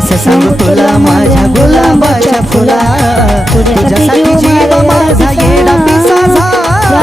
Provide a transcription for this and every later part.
कसं सांगू तुला माझ्या गुलाबाच्या फुला. तुझ्यासाठी जीव माझा येडा पिसा झाला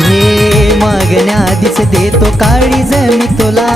हे मागण्या आधीच देतो काळीज मी तुला.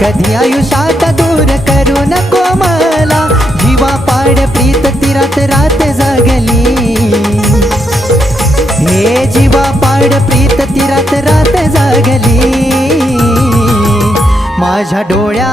कधी आयुष्यात दूर करू नको मला. जीवा पाड प्रीत तिरात रात जागली. हे जीवा पाड प्रीत तिरात रात जागली. माझ्या डोळ्या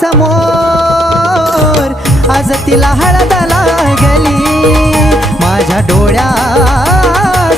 समोर आज तिला हळद लागली माझ्या डोळ्या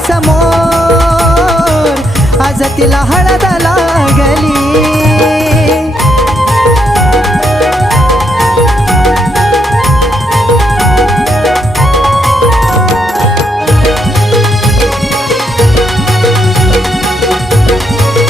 समोर आज तिला हळद लागली